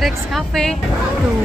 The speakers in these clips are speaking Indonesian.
T-Rex Cafe. Tuh.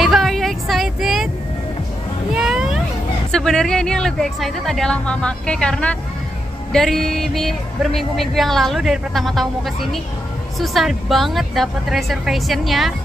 Eva, are you excited? Yeah. Sebenarnya ini yang lebih excited adalah Mama Ke karena dari mi- berminggu-minggu yang lalu dari pertama tahu mau ke sini susah banget dapat reservationnya.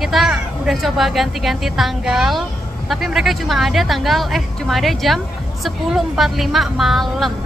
Kita udah coba ganti-ganti tanggal, tapi mereka cuma ada tanggal eh cuma ada jam 10.45 malam.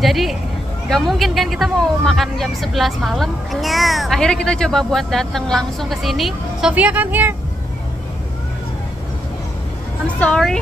Jadi gak mungkin kan kita mau makan jam 11 malam. No. Akhirnya kita coba buat datang langsung ke sini. Sofia come here. I'm sorry.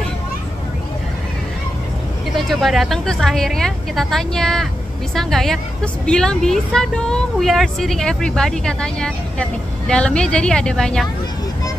Kita coba datang terus akhirnya kita tanya bisa nggak ya? Terus bilang bisa dong. We are sitting everybody katanya. Lihat nih, dalamnya jadi ada banyak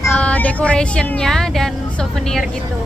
uh, decorationnya dan souvenir gitu.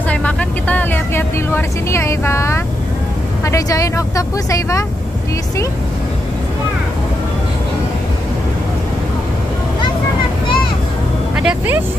Selesai makan kita lihat-lihat di luar sini ya Eva. Ada giant octopus Eva. A fish. Ada fish?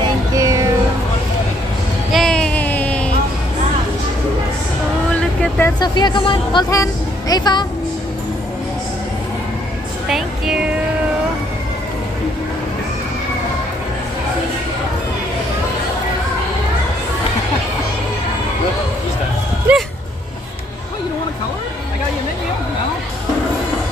Thank you. Sophia, come on. Hold hand. Eva.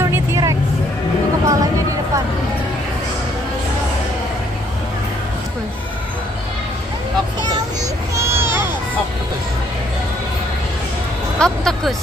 Ini dinosaur nih T-Rex. Ini kepalanya di depan. Octopus. Octopus. Octopus.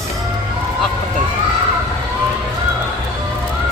Octopus.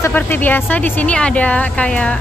Seperti biasa di sini ada kayak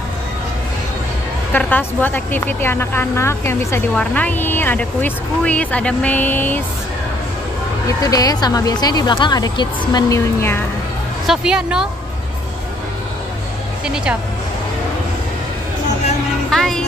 kertas buat activity anak-anak yang bisa diwarnain, ada kuis-kuis, ada maze. Gitu deh, sama biasanya di belakang ada kids menunya. Sofia, no? Sini, Cop. Hi.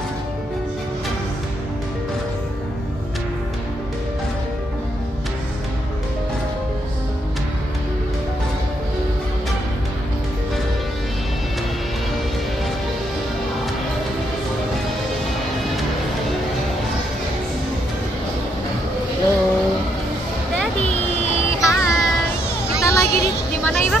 Di di mana, Iva?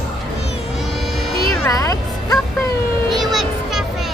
T-Rex Cafe. Felix Cafe.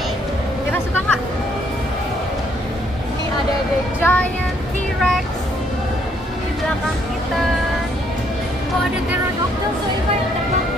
Iva suka nggak? Ini ada the giant T-Rex di belakang kita. Oh ada pterodactyl, so Iva yang terbang.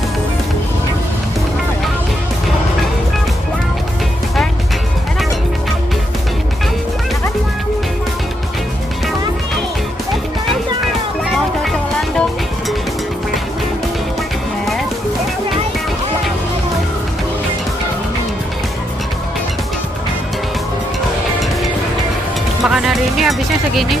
Segini.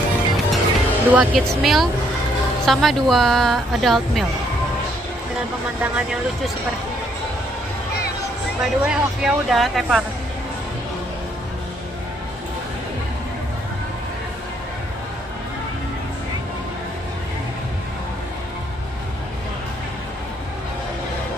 Dua kids meal sama dua adult meal. Dengan pemandangan yang lucu seperti ini. By the way, Ovia udah tepar.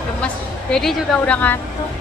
Gemes. Jadi juga udah ngantuk.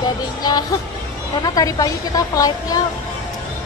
Jadinya karena tadi pagi kita flightnya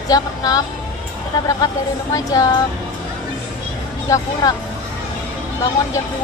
jam 6 kita berangkat dari rumah jam 3 kurang. Bangun jam 2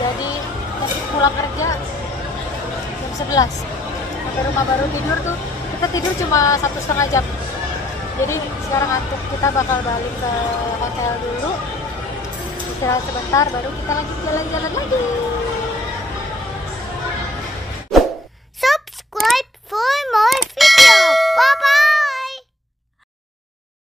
jadi nanti pulang kerja jam 11 sampai rumah baru tidur tuh kita tidur cuma satu setengah jam. Jadi sekarang ngantuk kita bakal balik ke hotel dulu. Istirahat sebentar baru kita lanjut jalan-jalan lagi